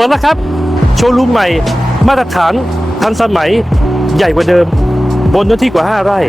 ปิดแล้วครับ โชว์รูมใหม่ มาตรฐานทันสมัยใหญ่กว่าเดิม บนเนื้อที่กว่า 5 ไร่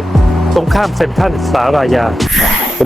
ตรงข้ามเซ็นทรัลสารายา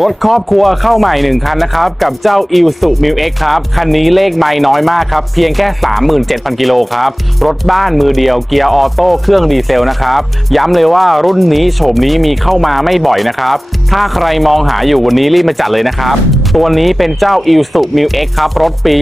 รถครอบครัวเข้าใหม่ 1 คันนะครับ กับเจ้า i l s u m i l X ครับ คันนี้เลขไม่น้อยมากครับ เพียงแค่ 37,000 กิโลครับ รถบ้านมือเดียวเกียร์ออโต้เครื่องดีเซลนะครับ ย้ำเลยว่ารุ่นนี้โฉมนี้มีเข้ามาไม่บ่อยนะครับ ถ้าใครมองหาอยู่วันนี้รีบมาจัดเลยนะครับ ตัวนี้เป็นเจ้า i l s u m i l X ครับ รถปี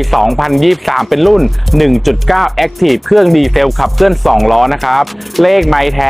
2023 เป็นรุ่น 1.9 Active เครื่องดีเซลขับเคลื่อน 2 ล้อนะครับ เลขไม้แท้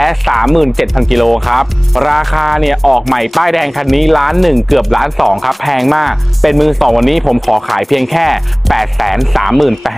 37,000 กิโลครับ ราคาเนี่ยออกใหม่ป้ายแดงคันนี้ล้านหนึ่งเกือบล้านสองครับ แพงมาก เป็นมือสองวันนี้ผมขอขายเพียงแค่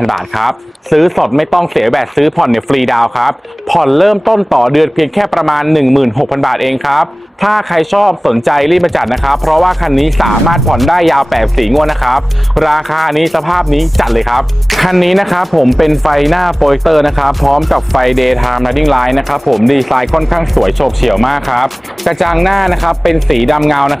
838,000 บาทครับ ซื้อสดไม่ต้องเสียแบบซื้อผ่อนเนี่ยฟรีดาวครับ ผ่อนเริ่มต้นต่อเดือนเพียงแค่ประมาณ 16,000 บาทเองครับ ถ้าใครชอบสนใจรีบมาจัดนะครับ เพราะว่าคันนี้สามารถผ่อนได้ยาว8สีงวดนะครับ ราคานี้สภาพนี้จัดเลยครับ คันนี้นะครับผมเป็นไฟหน้าโปรเจคเตอร์นะครับ พร้อมกับไฟ daytime running light นะครับผมดีไซน์ค่อนข้างสวยโฉบเฉี่ยวมากครับ กระจังหน้านะครับเป็นสีดำเงานะ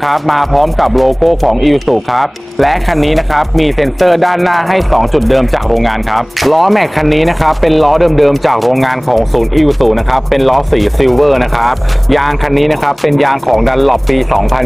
ครับ มาพร้อมกับโลโก้ของ i l s u ครับ และคันนี้นะครับมีเซ็นเซอร์ด้านหน้าให้ 2 จุดเดิมจากโรงงานครับ ล้อแม็กคันนี้นะครับเป็นล้อเดิมๆจากโรงงานของศูนย์ i l s u นะครับ เป็นล้อสีซิลเวอร์นะครับ ยางคันนี้นะครับเป็นยางของดันหลบปี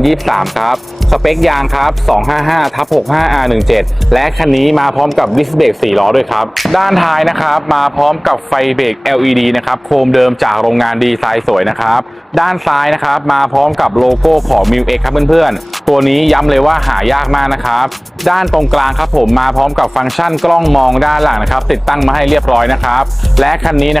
2023 ครับสเปคยางครับ 255ทับ 65 R17 และคันนี้มาพร้อมกับดิสเบรก4ล้อด้วยครับ ด้านท้ายนะครับ มาพร้อมกับไฟเบรก LED นะครับ โครมเดิมจากโรงงานดีไซน์สวยนะครับ ด้านซ้ายนะครับ มาพร้อมกับโลโก้ของ m i l X ครับเพื่อนๆ ตัวนี้ย้ำเลยว่าหายากมากนะครับ ด้านตรงกลางครับผมมาพร้อมกับฟังก์ชันกล้องมองด้านหลังนะครับ ติดตั้งมาให้เรียบร้อยนะครับ และคันนี้น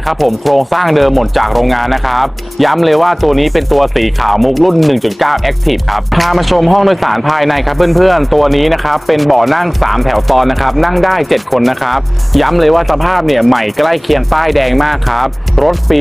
ะครับผมโครงสร้างเดิมหมดจากโรงงานนะครับ ย้ำเลยว่าตัวนี้เป็นตัวสีขาวมุกรุ่น 1.9 Active ครับพามาชมห้องโดยสารภายในครับเพื่อนๆ ตัวนี้นะครับเป็นเบาะนั่ง 3 แถวตอนนะครับนั่งได้ 7 คนนะครับ ย้ำเลยว่าสภาพเนี่ยใหม่ใกล้เคียงป้ายแดงมากครับ รถปี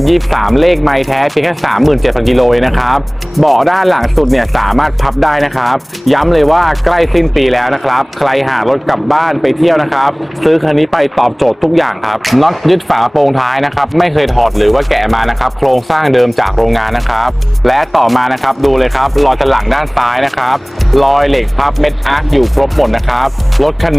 2023 เลขไม้แท้เพียงแค่ 37,000กิโลเองนะครับเบาะด้านหลังสุดเนี่ยสามารถพับได้นะครับ ย้ำเลยว่าใกล้สิ้นปีแล้วนะครับ ใครหารถกลับบ้านไปเที่ยวนะครับ ซื้อคันนี้ไปตอบโจทย์ทุกอย่างครับน็อตยึดฝาโปรงท้ายนะครับไม่เคยถอดหรือว่าแกะมานะครับโครงสร้างเดิมจากโรงงานนะครับ และต่อมานะครับดูเลยครับรอยถลังด้านซ้ายนะครับรอยเหล็กพับเม็ดอาร์คอยู่ครบหมดนะครับรถคัน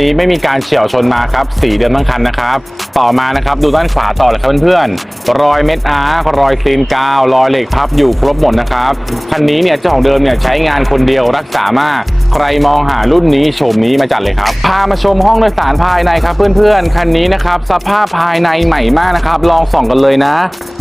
นี้ไม่มีการเฉี่ยวชนมาครับสีเดิมทั้งคันนะครับ ต่อมานะครับดูด้านขวาต่อเลยครับเพื่อนๆรอยเม็ดอาร์ครอยซีนกาวรอยเหล็กพับอยู่ครบหมดนะครับคันนี้เนี่ยเจ้าของเดิมเนี่ยใช้งานคนเดียวรักษามาก ใครมองหารุ่นนี้โฉมนี้มาจัดเลยครับพามาชมห้องโดยสารภายในครับเพื่อนๆคันนี้นะครับสภาพภายในใหม่มากนะครับ ลองส่องกันเลยนะ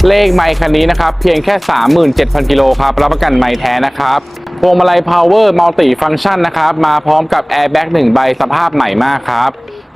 เลขไมค์คันนี้นะครับเพียงแค่ 37,000กิโลครับรับประกันไมค์แท้นะครับ พวงมาลัย power multi function นะครับ มาพร้อมกับ airbag 1 ใบสภาพใหม่มากครับ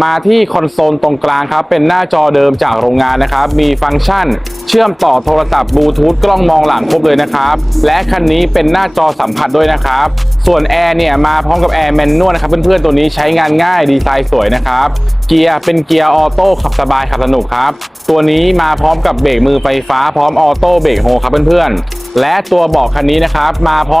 มาที่คอนโซลตรงกลางครับ เป็นหน้าจอเดิมจากโรงงานนะครับ มีฟังก์ชัน เชื่อมต่อโทรศัพท์บลูทูธกล้องมองหลังครบเลยนะครับ และคันนี้เป็นหน้าจอสัมผัสด้วยนะครับส่วนแอร์เนี่ยมาพร้อมกับแอร์แมนนวลนะครับเพื่อนๆตัวนี้ใช้งานง่ายดีไซน์สวยนะครับ เกียร์เป็นเกียร์ออโต้ขับสบายขับสนุกครับ ตัวนี้มาพร้อมกับเบรกมือไฟฟ้าพร้อมออโต้เบรกโฮครับเพื่อนๆและตัวเบาะคันนี้นะครับมาพร้อ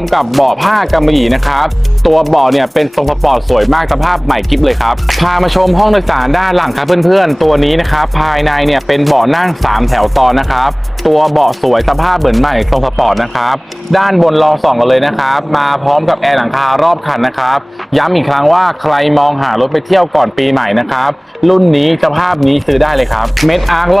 มกับเบาะผ้ากำมะหยี่นะครับ ตัวเบาะเนี่ยเป็นทรงสปอร์ตสวยมากสภาพใหม่กิ๊บเลยครับ พามาชมห้องโดยสารด้านหลังครับเพื่อนๆ ตัวนี้นะครับภายในเนี่ยเป็นเบาะนั่ง 3 แถวตอนนะครับ ตัวเบาะสวยสภาพเหมือนใหม่ทรงสปอร์ตนะครับ ด้านบนลองส่องกันเลยนะครับ มาพร้อมกับแอร์หลังคารอบคันนะครับ ย้ำอีกครั้งว่าใครมองหารถไปเที่ยวก่อนปีใหม่นะครับรุ่นนี้สภาพนี้ซื้อได้เลยครับเม็ดอาร์คร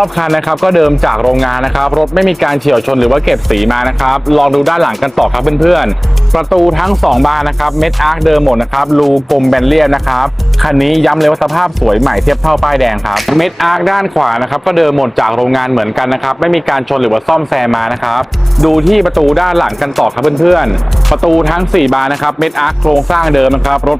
อบคันนะครับก็เดิมจากโรงงานนะครับรถไม่มีการเฉี่ยวชนหรือว่าเก็บสีมานะครับลองดูด้านหลังกันต่อครับเพื่อนๆประตูทั้ง 2 บานนะครับเม็ดอาร์คเดิมหมดนะครับรูกลมแบนเรียบนะครับคันนี้ย้ำเลยว่าสภาพสวยใหม่เทียบเท่าป้ายแดงครับเม็ดอาร์คด้านขวานะครับก็เดิมหมดจากโรงงานเหมือนกันนะครับไม่มีการชนหรือว่าซ่อมแซมมานะครับดูที่ประตูด้านหลังกันต่อครับเพื่อนๆ ประตูทั้ง 4 บานนะครับเม็ดอาร์คโครงสร้างเดิมนะครับรถ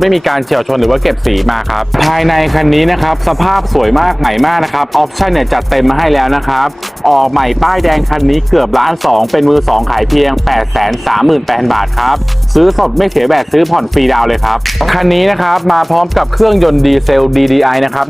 ไม่มีการเฉี่ยวชนหรือว่าเก็บสีมาครับภายในคันนี้นะครับสภาพสวยมากใหม่มากนะครับออปชั่นเนี่ยจัดเต็มมาให้แล้วนะครับออกใหม่ป้ายแดงคันนี้เกือบล้านสองเป็นมือ2ขายเพียง 8 3 8 0 0 0 บาทครับซื้อสดไม่เสียแบบซื้อผ่อนฟรีดาวเลยครับ คันนี้นะครับมาพร้อมกับเครื่องยนต์ดีเซล DDI นะครับ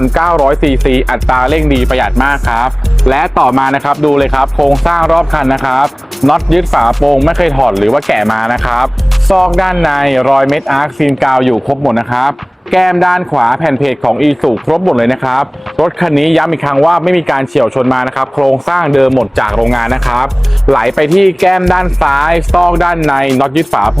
1,900ซีซีอัตราเร่งดีประหยัดมากครับ และต่อมานะครับดูเลยครับ โครงสร้างรอบคันนะครับน็อตยึดฝาโปรงไม่เคยถอดหรือว่าแกะมานะครับ ซอกด้านในรอยเม็ดอาร์คซีนกาวอยู่ครบหมดนะครับ แก้มด้านขวาแผ่นเพจของอีสุครบหมดเลยนะครับ รถคันนี้ย้ำอีกครั้งว่าไม่มีการเฉี่ยวชนมานะครับ โครงสร้างเดิมหมดจากโรงงานนะครับ ไหลไปที่แก้มด้านซ้าย ซอกด้านในน็อตยึดฝาโป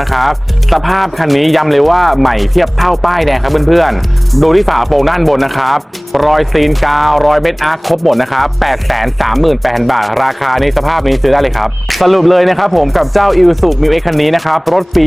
นะครับ สภาพคันนี้ย้ำเลยว่าใหม่เทียบเท่าป้ายแดงครับเพื่อนๆ ดูที่ฝาโปรด้านบนนะครับรอยซีนกาวรอยเบ็ดอาร์คครบหมดนะครับ8 3 8 0 0 0 บาท ราคาในสภาพนี้ซื้อได้เลยครับ สรุปเลยนะครับผมกับเจ้า i l s u m i x คันนี้นะครับ รถปี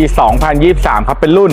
2023 ครับ เป็นรุ่น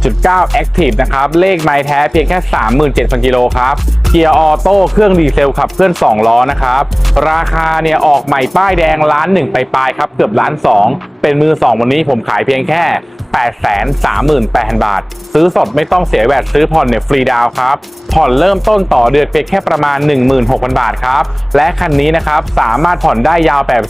1.9 Active นะครับ เลขไม้แท้เพียงแค่ 37,000 กิโลครับเกียร์ออโต้เครื่องดีเซลขับเคลื่อน 2 ล้อนะครับ ราคาเนี่ยออกใหม่ป้ายแดงล้านหนึ่งไปลายครับ เกือบล้านสองเป็นมือ 2 วันนี้ผมขายเพียงแค่838,000 บาท ซื้อสดไม่ต้องเสียแวดซื้อผ่อนเนี่ยฟรีดาวครับ ผ่อนเริ่มต้นต่อเดือนเพียงแค่ประมาณ 16,000 บาทครับ และคันนี้นะครับสามารถผ่อนได้ยาวแบบ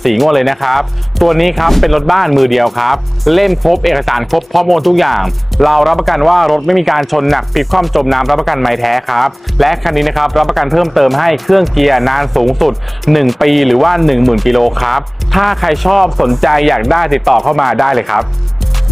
สีงวดเลยนะครับ ตัวนี้ครับเป็นรถบ้านมือเดียวครับ เล่มครบเอกสารครบพร้อมโอนทุกอย่าง เรารับประกันว่ารถไม่มีการชนหนักพลิกคว่ำจมน้ำรับประกันไม้แท้ครับ และคันนี้นะครับรับประกันเพิ่มเติมให้เครื่องเกียร์นานสูงสุด 1 ปีหรือว่า 10,000กิโลครับถ้าใครชอบสนใจอยากได้ติดต่อเข้ามาได้เลยครับ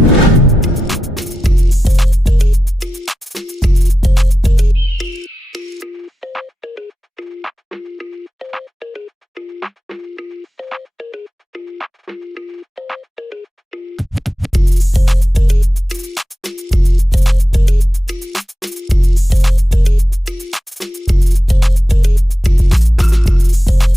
Thank you.